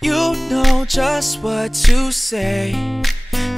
You know just what to say.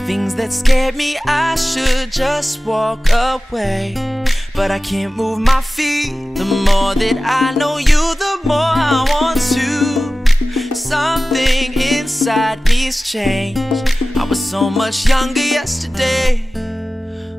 Things that scared me, I should just walk away. But I can't move my feet. The more that I know you, the more I want to. Something inside me's changed. I was so much younger yesterday.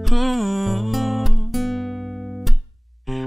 Hmm.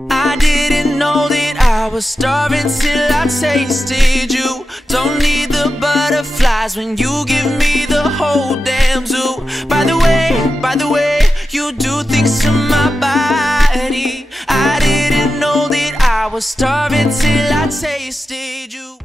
I didn't know that I was starving till I tasted you eyes when you give me the whole damn zoo. By the way, by the way, you do things to my body. I didn't know that I was starving till I tasted you.